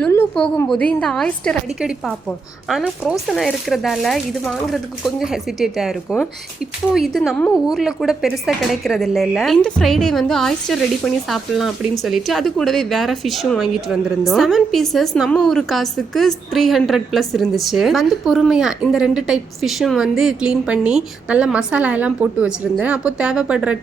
லுல்லு போகும்போது இந்த ஆயிஸ்டர் அடிக்கடி பார்ப்போம். ஆனால் ஃப்ரோசனாக இருக்கிறதால இது வாங்குறதுக்கு கொஞ்சம் ஹெசிடேட்டாக இருக்கும். இப்போது இது நம்ம ஊரில் கூட பெருசாக கிடைக்கிறது இல்லைல்ல இந்த ஃப்ரைடே வந்து ஆயிஸ்டர் ரெடி பண்ணி சாப்பிட்லாம் அப்படின்னு சொல்லிட்டு அது கூடவே வேற ஃபிஷ்ஷும் வாங்கிட்டு வந்திருந்தோம். செவன் பீசஸ் நம்ம ஊர் காசுக்கு த்ரீ ஹண்ட்ரட் ப்ளஸ் இருந்துச்சு. வந்து பொறுமையாக இந்த ரெண்டு டைப் ஃபிஷ்ஷும் வந்து க்ளீன் பண்ணி நல்ல மசாலா எல்லாம் போட்டு வச்சுருந்தேன். அப்போ தேவைப்படுற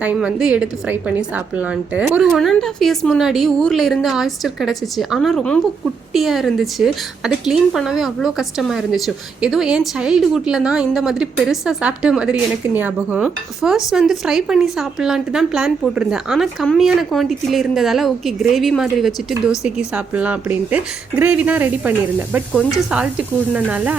டைம் வந்து எடுத்து ஃப்ரை பண்ணி சாப்பிட்லான்ட்டு. ஒரு ஒன் அண்ட் ஆஃப் இயர்ஸ் முன்னாடி ஊரில் இருந்து ஆயிஸ்டர் கிடச்சிச்சு. ஆனால் ரொம்ப குட்டியாக இருந்துச்சு. அதை க்ளீன் பண்ணவே அவ்வளோ கஷ்டமாக இருந்துச்சு. ஏதோ என் சைல்டுஹுட்டில் தான் இந்த மாதிரி பெருசாக சாப்பிட்ட மாதிரி எனக்கு ஞாபகம். ஃபர்ஸ்ட் வந்து ஃப்ரை பண்ணி சாப்பிட்லான்ட்டு தான் பிளான் போட்டிருந்தேன். ஆனால் கம்மியான குவான்டிட்டியில் இருந்ததால் ஓகே கிரேவி மாதிரி வச்சுட்டு தோசைக்கு சாப்பிட்லாம் அப்படின்ட்டு கிரேவி தான் ரெடி பண்ணியிருந்தேன். பட் கொஞ்சம் சால்ட்டு கூடினனால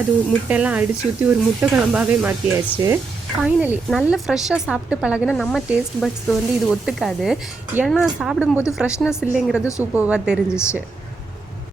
அது முட்டையெல்லாம் அடிச்சு ஊற்றி ஒரு முட்டை குழம்பாகவே மாற்றியாச்சு ஃபைனலி நல்ல ஃப்ரெஷ்ஷாக சாப்பிட்டு பழகினா நம்ம டேஸ்ட் பட்ஸ்க்கு வந்து இது ஒத்துக்காது. ஏன்னா சாப்பிடும்போது ஃப்ரெஷ்னஸ் இல்லைங்கிறது சூப்பராக தெரிஞ்சிச்சு.